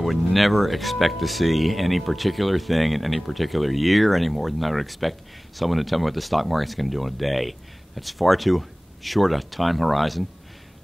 would never expect to see any particular thing in any particular year any more than I would expect someone to tell me what the stock market's going to do in a day. That's far too short a time horizon.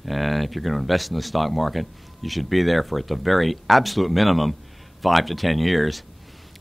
And if you're going to invest in the stock market, you should be there for at the very absolute minimum five to ten years.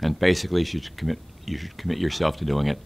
And basically, you should commit, you should commit yourself to doing it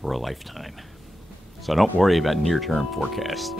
for a lifetime. So don't worry about near term forecasts.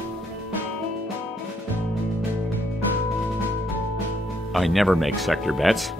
I never make sector bets.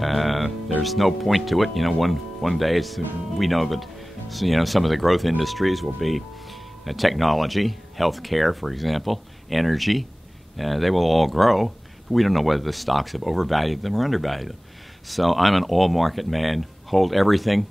Uh, there's no point to it. You know, one one day we know that you know some of the growth industries will be uh, technology, healthcare, for example, energy. Uh, they will all grow. But we don't know whether the stocks have overvalued them or undervalued them. So I'm an all market man. Hold everything,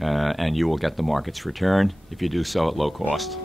uh, and you will get the market's return if you do so at low cost.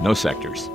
No sectors.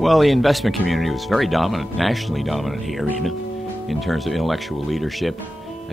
Well, the investment community was very dominant, nationally dominant here, you know, in terms of intellectual leadership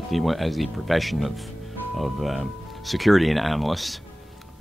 the, as the profession of, of um, security and analysts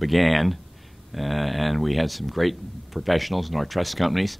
began. Uh, and we had some great professionals in our trust companies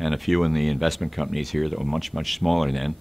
and a few in the investment companies here that were much, much smaller then.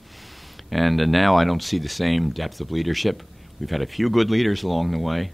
And uh, now I don't see the same depth of leadership. We've had a few good leaders along the way,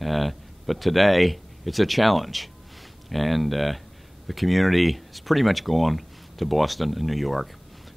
uh, but today it's a challenge. And uh, the community is pretty much gone to Boston and New York.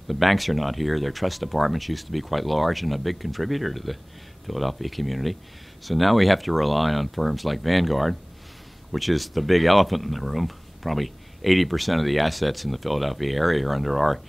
The banks are not here. Their trust departments used to be quite large and a big contributor to the Philadelphia community. So now we have to rely on firms like Vanguard, which is the big elephant in the room. Probably 80% of the assets in the Philadelphia area are under our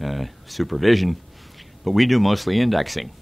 uh, supervision. But we do mostly indexing.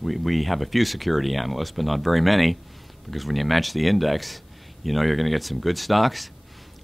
We, we have a few security analysts, but not very many, because when you match the index, you know you're going to get some good stocks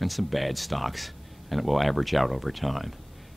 and some bad stocks, and it will average out over time.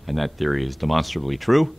And that theory is demonstrably true.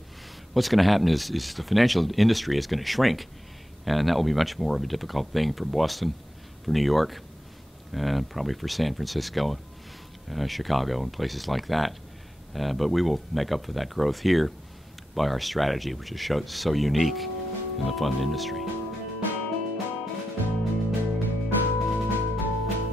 What's going to happen is, is the financial industry is going to shrink, and that will be much more of a difficult thing for Boston, for New York, uh, probably for San Francisco, uh, Chicago, and places like that. Uh, but we will make up for that growth here by our strategy, which is so, so unique in the fund industry.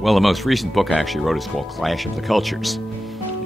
Well, the most recent book I actually wrote is called Clash of the Cultures.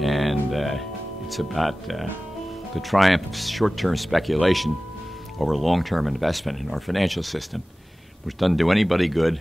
And uh, it's about uh, the triumph of short term speculation over long term investment in our financial system, which doesn't do anybody good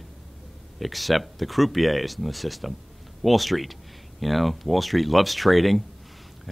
except the croupiers in the system. Wall Street. You know, Wall Street loves trading.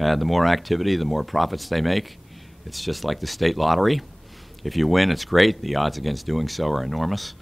Uh, the more activity, the more profits they make. It's just like the state lottery. If you win, it's great. The odds against doing so are enormous.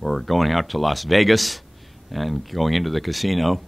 Or going out to Las Vegas and going into the casino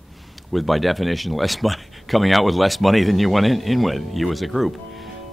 with, by definition, less money, coming out with less money than you went in, in with, you as a group.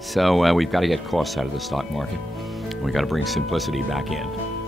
So uh, we've got to get costs out of the stock market. We've got to bring simplicity back in.